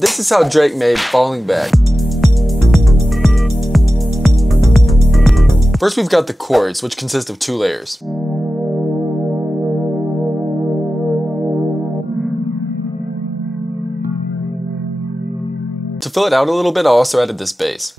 This is how Drake made Falling Back. First we've got the chords, which consist of two layers. To fill it out a little bit, I also added this bass.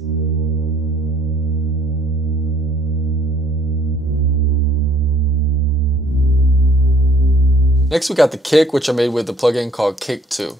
Next we got the kick, which I made with the plugin called Kick 2.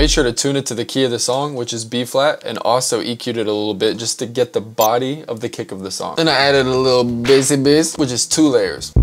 Made sure to tune it to the key of the song, which is B flat, and also EQ'd it a little bit just to get the body of the kick of the song. Then I added a little bassy bass, which is two layers.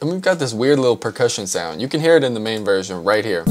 And we've got this weird little percussion sound. You can hear it in the main version right here.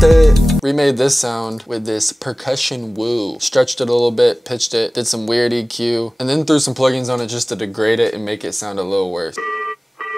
Remade this sound with this percussion woo. Stretched it a little bit, pitched it, did some weird EQ, and then threw some plugins on it just to degrade it and make it sound a little worse.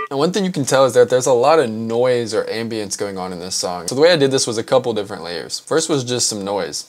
And one thing you can tell is that there's a lot of noise or ambience going on in this song. So the way I did this was a couple different layers. First was just some noise.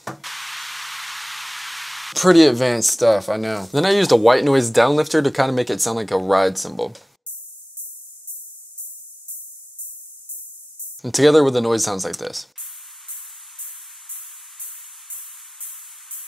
Pretty advanced stuff, I know. Then I used a white noise downlifter to kind of make it sound like a ride cymbal. And together with the noise sounds like this.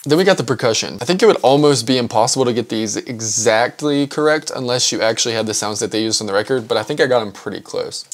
Then we got the percussion. I think it would almost be impossible to get these exactly correct unless you actually had the sounds that they used on the record, but I think I got them pretty close.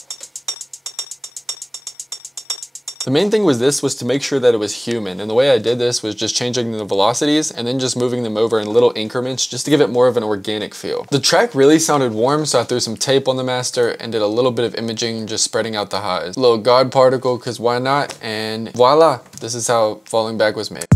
The main thing was this was to make sure that it was human and the way I did this was just changing the velocities and then just moving them over in little increments just to give it more of an organic feel. The track really sounded warm so I threw some tape on the master and did a little bit of imaging just spreading out the highs. A little God particle because why not and voila this is how Falling Back was made.